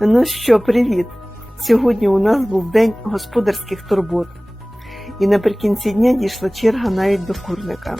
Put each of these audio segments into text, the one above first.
Ну що, привіт! Сьогодні у нас був день господарських турбот. І наприкінці дня дійшла черга навіть до курника.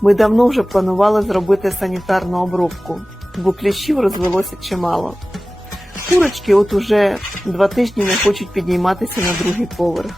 Ми давно вже планували зробити санітарну обробку, бо кліщів розвелося чимало. Курочки от уже два тижні не хочуть підніматися на другий поверх.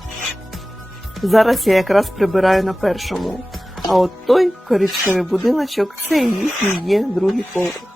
Зараз я якраз прибираю на першому, а от той коричневий будиночок це їхній є другий поверх.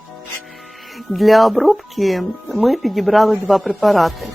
Для обробки ми підібрали два препарати: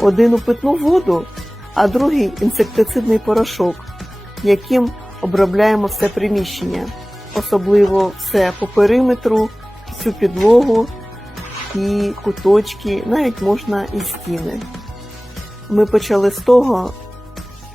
один у питну воду, а другий інсектицидний порошок, яким обробляємо все приміщення, особливо все по периметру, всю підлогу і куточки, навіть можна і стіни. Ми почали з того,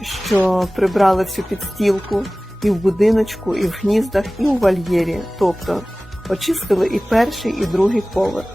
що прибрали всю підстілку і в будиночку, і в гніздах, і у вольєрі, тобто очистили і перший, і другий поверх.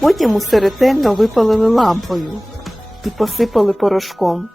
Потім усе ретельно випалили лампою і посипали порошком.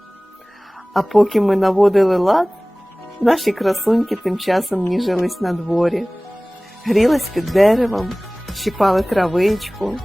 А поки ми наводили лад, наші красуньки тим часом ніжились на дворі, грілись під деревом, щипали травичку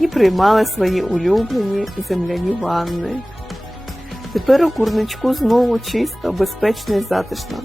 і приймали свої улюблені земляні ванни. Тепер у курничку знову чисто, безпечно і затишно.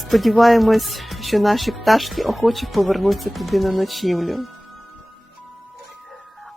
Сподіваємось, що наші пташки охоче повернуться туди на ночівлю.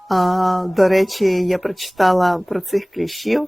А, до речі, я прочитала про цих кліщів.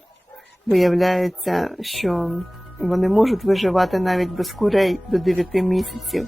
Виявляється, що вони можуть виживати навіть без курей до 9 місяців.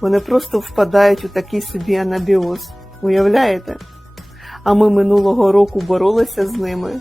Вони просто впадають у такий собі анабіоз. Уявляєте? А ми минулого року боролися з ними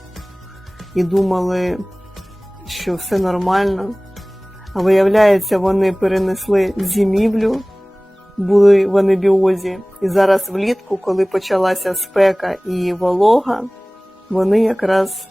і думали, що все нормально. А виявляється, вони перенесли зимівлю, були в анебіозі. І зараз влітку, коли почалася спека і волога, вони якраз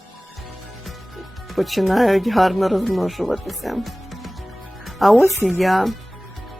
починають гарно розмножуватися. А ось і я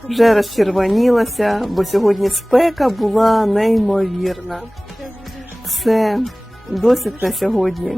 вже розчервонілася, бо сьогодні спека була неймовірна. Все, досить на сьогодні.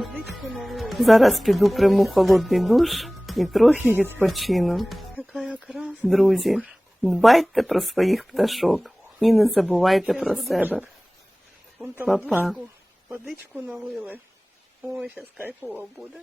Зараз піду приму холодний душ і трохи відпочину. Друзі, дбайте про своїх пташок і не забувайте про себе. Вон там Па-па. водичку, водичку налили. Ой, зараз кайфово буде.